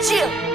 静。